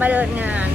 มาเดินงาน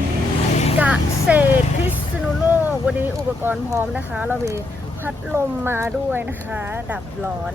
เกษตรพิษณุโลกวันนี้อุปกรณ์พร้อมนะคะ เรามีพัดลมมาด้วยนะคะ ดับร้อน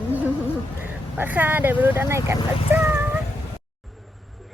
มาค่ะเดี๋ยวไปดูด้านในกันนะจ๊ะ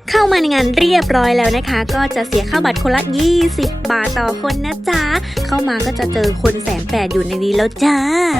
เข้ามาในงานเรียบร้อยแล้วนะคะ ก็จะเสียค่าบัตรคนละ 20 บาทต่อคนนะจ๊ะ เข้ามาก็จะเจอคนแสนแปดอยู่ในนี้แล้วจ้า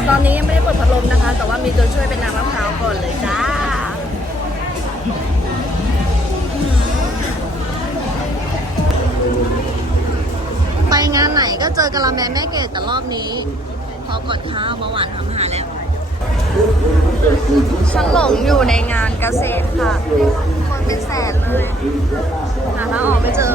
ตอนนี้ยังไม่ได้เปิดพัดลมนะคะ แต่ว่ามีตัวช่วยเป็นน้ำมะพร้าวก่อนเลย ไปงานไหนก็เจอกะละแมแม่เกดแต่รอบนี้ พอกดเท้าเบาหวานทำหายแล้วฉันหลงอยู่ในงานเกษตรค่ะ คนเป็นแสนเลยหาทางออกไม่เจอ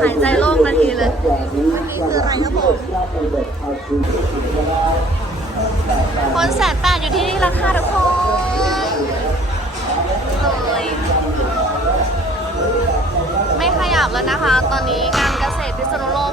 หายใจโล่งนาทีเลยเมื่อกี้คืออะไรครับผมคนแสนแปดอยู่ที่นี่ราคาทุกคน แล้วนะคะ ตอนนี้งานเกษตรพิษณุโลก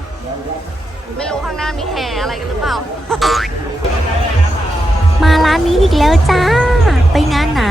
2023 ไม่รู้ข้างหน้ามีแห่อะไรกันหรือเปล่า มาร้านนี้อีกแล้วจ้า ไปงานไหน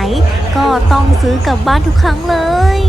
ก็ต้องซื้อกลับบ้านทุกครั้งเลย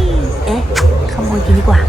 เอ๊ะ ขโมยกินดีกว่า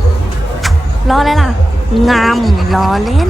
รออะไรล่ะ งามรอเล่น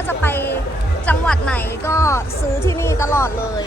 ว่าจะไปจังหวัดไหนก็ซื้อที่นี่ตลอดเลย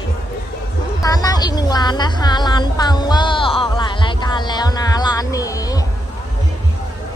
ร้านนั่งอีกหนึ่งร้านนะคะ ร้านปังเวอร์ออกหลายรายการแล้วนะร้านนี้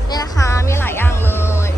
นี่นะคะมีหลายอย่างเลย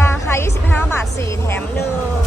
ราคา 25 บาท 4 แถมหนึ่ง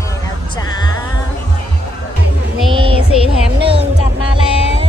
นี่นะจ๊ะนี่สี่แถมหนึ่งจัดมาแล้ว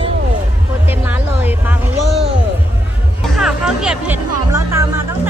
คนเต็มร้านเลยปังเวอร์ค่ะข้าวเกรียบเห็ดหอมเราตามมาตั้ง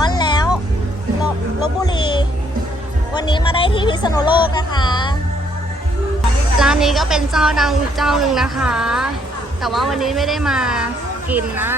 อนแล้วลลบบุรี วันนี้มาได้ที่พิษณุโลกนะคะ ร้านนี้ก็เป็นเจ้าดังเจ้าหนึ่งนะคะ แต่ว่าวันนี้ไม่ได้มากินนะ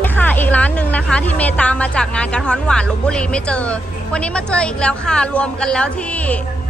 นี่ค่ะอีกร้านหนึ่งนะคะ ที่เมตามมาจากงานกระท้อนหวานลบบุรีไม่เจอ วันนี้มาเจออีกแล้วค่ะรวมกันแล้วที่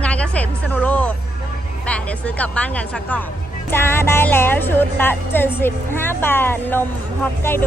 งานเกษตรพิษณุโลกแปะเดี๋ยวซื้อกลับบ้านกันสักกล่องจ้าได้แล้วชุดละ 75 บาท นมฮอกไกโด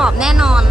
กรอบแน่นอน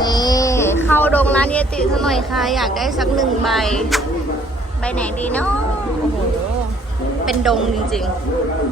นี่เข้าดงร้านเยติซะหน่อยค่ะ อยากได้สักหนึ่งใบ ใบไหนดีเนาะโอ้โห เป็นดงจริง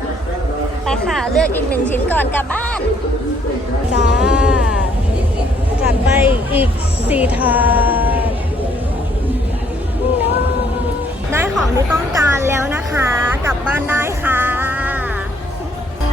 ๆ ไปค่ะ เลือกอีกหนึ่งชิ้นก่อนกลับบ้าน จ้า จัดไปอีกสี่ถาดได้ของที่ต้องการแล้วนะคะ กลับบ้านได้ค่ะ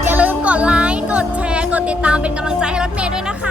อย่าลืมกดไลค์ กดแชร์ กดติดตามเป็นกำลังใจให้รถเมย์ด้วยนะคะ